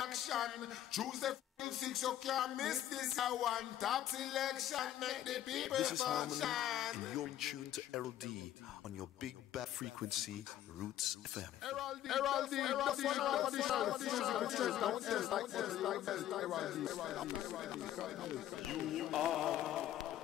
action. Choose the six, you can't miss this. I want top selection, make the people This is function. Harmony, and you're tuned to LD on your big bad frequency, Roots FM. Herald, Herald, Herald, You are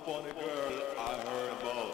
funny girl I heard about.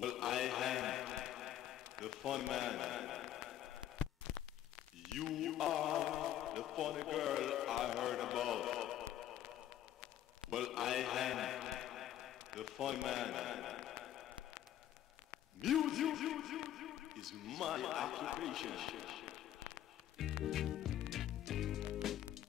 Well, I am the fun man. You are the funny girl I heard about. Well, I am the funny man. Music is my occupation.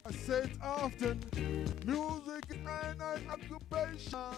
I say it often, music is my occupation.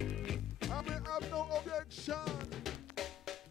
I may have no objection.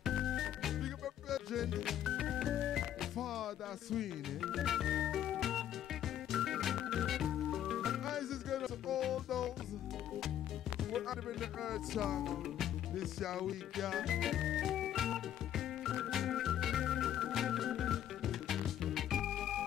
Big up my legend, Father Sweeney. Eyes is going to all those who are in the earth song this year week, yeah.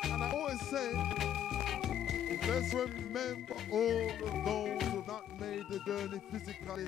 And I always say, let's remember all of those who not made the journey physically,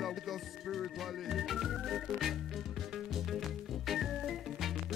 but with us spiritually.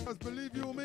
Because believe you me,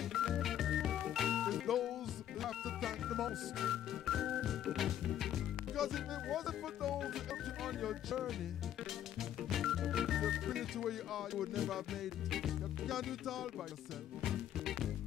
it's those who have to thank the most. Because if it wasn't for those who helped you on your journey, to bring you to where you are, you would never have made it. You can't do it all by yourself.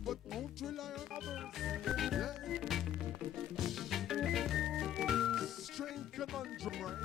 But don't rely on others. Yeah. Strange conundrum, right?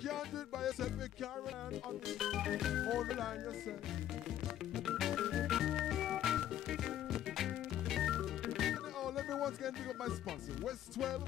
Can't do it by yourself, you carry on on on the line yourself. Once again pick up my sponsor, West 12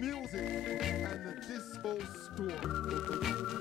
Music and the Disco Store.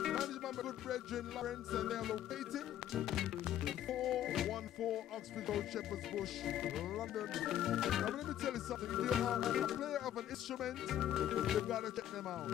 Managed by my good brethren Lawrence and they are located 414 Oxford Road, Shepherd's Bush, London. Now let me tell you something. If you are a player of an instrument, you've got to check them out.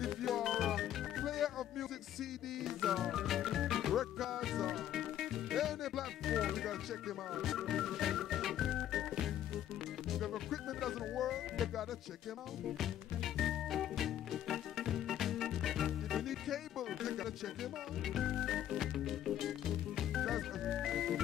If you are a player of music CDs or records or any platform, you got to check them out. You got to check them out. If you need cable, you got to check them out. That's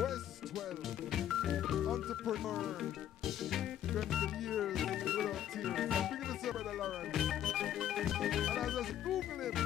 West 12, entrepreneur, 20 years without tears. I'm picking this up, Brother Lawrence. And I just Google him,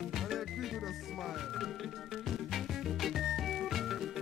and they agree with a smile.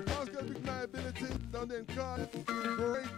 Ask a big NiaBility, down there in Cardiff, great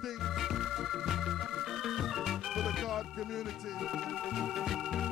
community.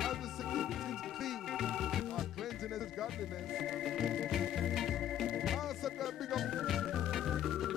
As the security is clean, our cleanliness is godliness. Ah, also got big up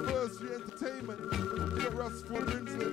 First View Entertainment, Russ Ford Brinsley.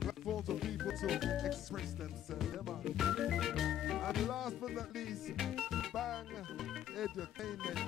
Platforms for people to express themselves. And last but not least, Bang Edutainment.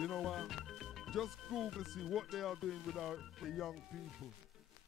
You know what? Just Google to see what they are doing with our the young people.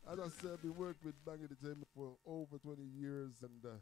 As I said, been working with Bang Edutainment for over 20 years, and uh,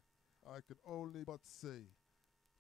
I can only but say,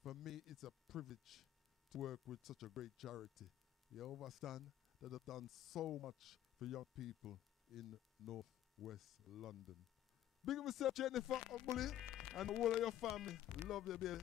for me, it's a privilege to work with such a great charity. You understand that have done so much for young people in northwest London. Big up yourself, Jennifer Ugly, and all of your family. Love you, baby.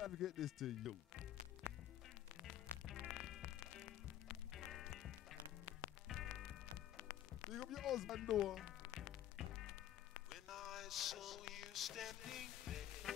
Let me get this to you. Big up your husband, Noah. When I saw you standing there,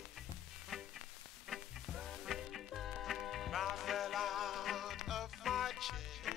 I fell out of my chair.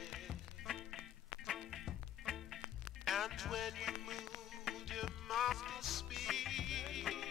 And when you moved your mouth to speak,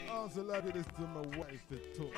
oh, I also love this to my wife, the talk.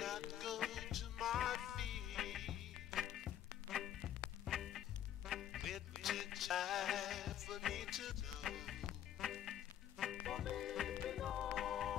I go to my feet. Time for me to know.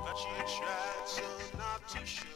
But you tried so not to show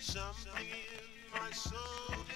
Something in my soul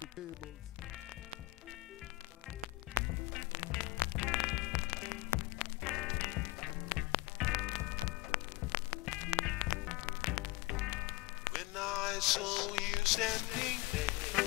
the tables. When I saw you standing there,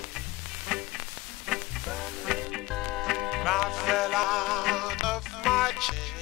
I fell out of my chair.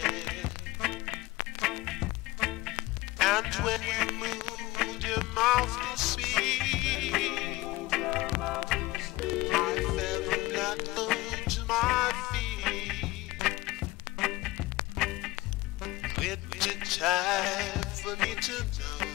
for me to do.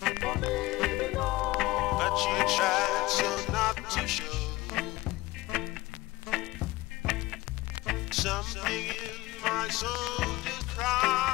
But you tried so not to show. Something in my soul is crying.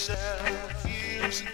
yourself years ago.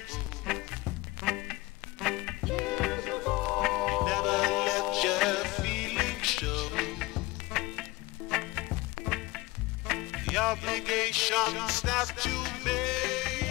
Obligations that you made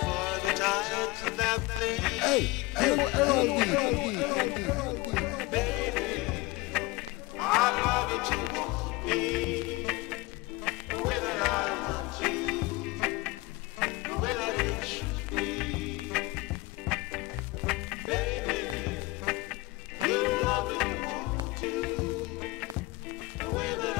for the times that they. Hey, L-O-L-D.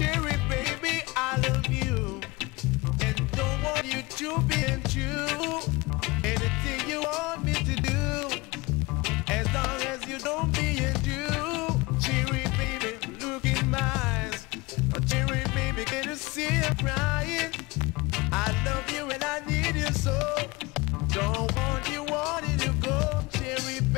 cherry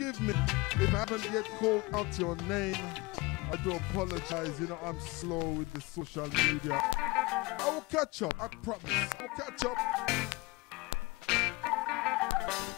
forgive me if I haven't yet called out your name. I do apologize. You know, I'm slow with the social media. I will catch up. I promise. I will catch up.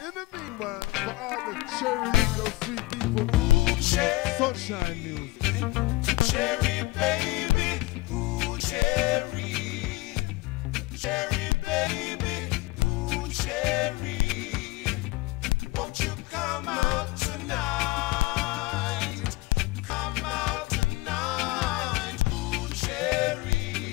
In the meanwhile, for all the cherries, those sweet people, sunshine music. Cherry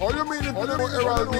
Oh, you mean if you know Herald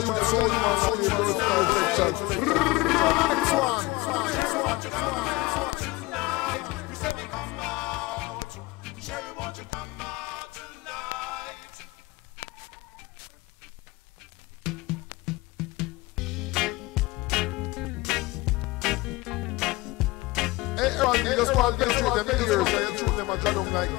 original Giant Soul Man Flavor Style Section. Next one. Hey,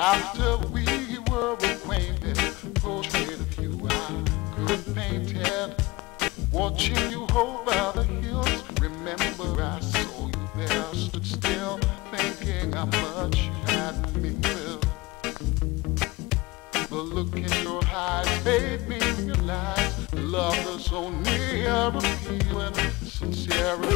After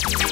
Thank you.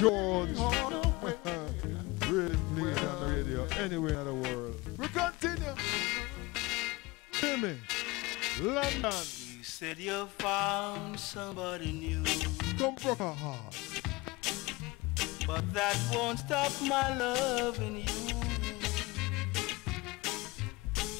George. on the way. Really playing on the radio anywhere in the world. We continue. Jimmy, London, You said you found somebody new, Don't broke her heart. but that won't stop my loving you.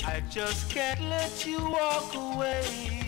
I just can't let you walk away.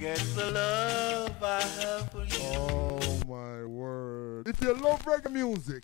Forget the love I have for you. Oh my word. If you love reggae music,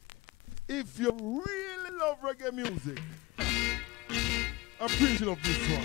if you really love reggae music, I'm appreciate of this one.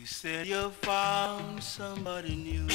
You said you found somebody new.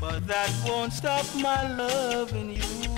But that won't stop my loving you.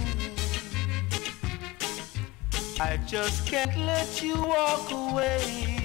I just can't let you walk away.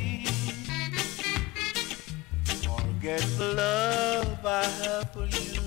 Forget the love I have for you.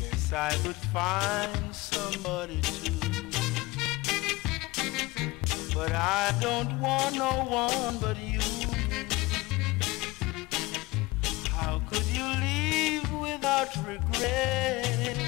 Guess I could find somebody too. But I don't want no one but you. How could you leave without regret?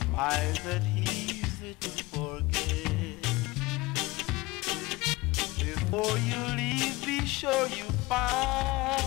Am I that easy to forget? Before you leave, sure you find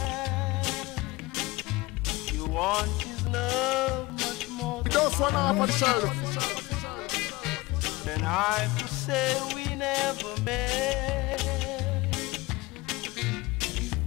you want his love much more than Just one on the shoulder. then I could say we never met.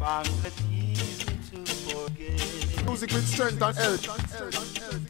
I'm that easy to forget. Music with strength and help.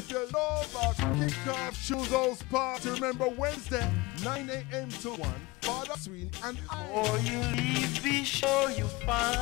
If you love our kickoff shoes those party, remember Wednesday, 9 a.m. to 1. Father Sween and I. Before you leave, be sure you find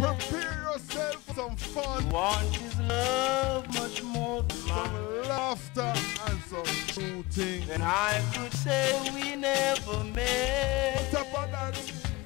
Prepare yourself for some fun, you want his love much more than mine. some laughter, and some shooting. Then I could say we never met. Top of that,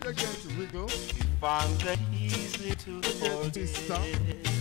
you get to wiggle. If I'm that easy to You get forget.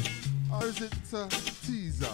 Or is it uh, teaser?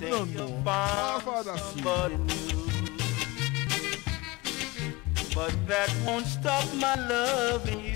No, no. found Father somebody new. But that won't stop my loving you.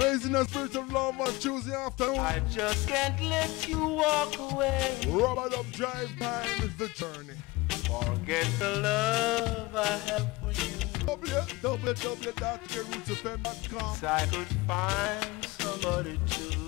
Raising a spirit of love on Tuesday afternoon. I just can't let you walk away. Rub-a-dub drive time is the journey. Forget the love I have for you. www.rootsfm.com. I could find somebody too.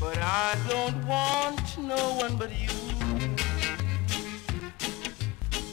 But I don't want no one but you.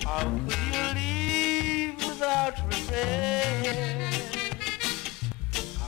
How could you leave without regret?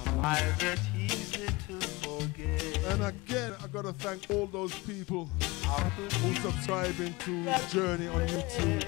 Am I that easy to forget? And again, I gotta thank all those people who subscribing to Journey on YouTube.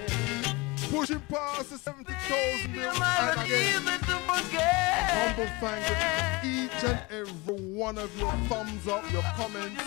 Pushing past the 70,000 views. Am I And again, easy to forget? humble thanks to each and every one of your thumbs up, your comments.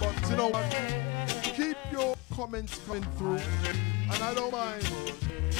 But you know what? Keep your comments coming through. And I don't mind.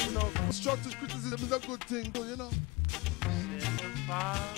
You know, constructive criticism is a good thing too, you know.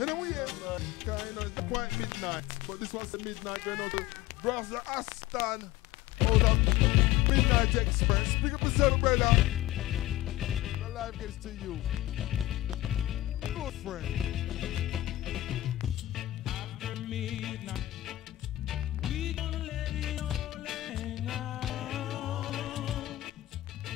Anyway, yeah, okay, you know, it's quite midnight, but this one's the midnight going on to Brother Aston Hold of Midnight Express. Pick up yourself, brother. The life gets to you. Good friend. After midnight, we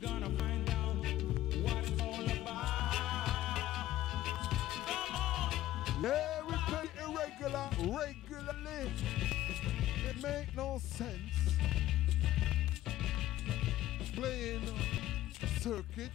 Yeah, we play irregular, regularly. It make no sense. Playing circuit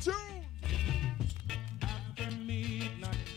tune. After midnight,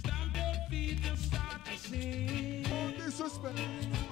stamp your feet and start to sing. No disrespect.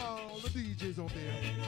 All the DJs out there. You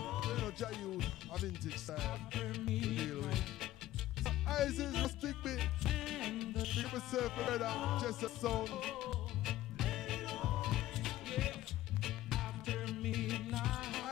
know, Jayu, a vintage style. Myself brother, just a sound. yeah.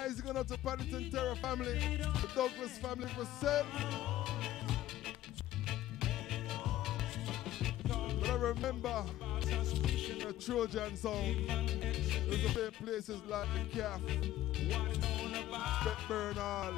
Isaac going out to Paddington Terror family, the Douglas family myself. But I remember the Trojan song. There's a few places like the Calf. Betburn Hall,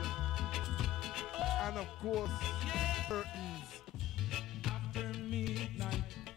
and of course, Curtains.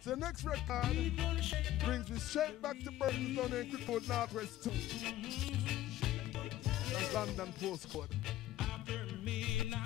So the next record brings me straight back to Burton's and Cricklewood Northwest 2. That's London postcode. after midnight.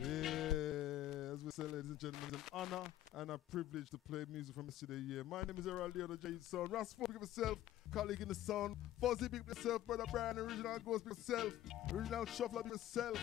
Yeah, as we say, ladies and gentlemen, it's an honor and a privilege to play music from the year my name is Errol Leon J. Son. Rasmus, give yourself, colleague in the sun. Fuzzy, big yourself, brother Brian, original Ghost, big myself. original Shuffler, big yourself.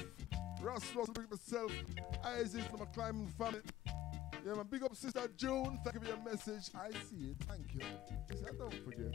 Rasmus, big yourself. Isaac from a climbing family. Yeah, my big up Sister June. Thank you for your message. I see it. Thank you. See, I don't forget.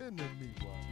In the meanwhile.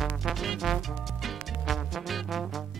Thank you.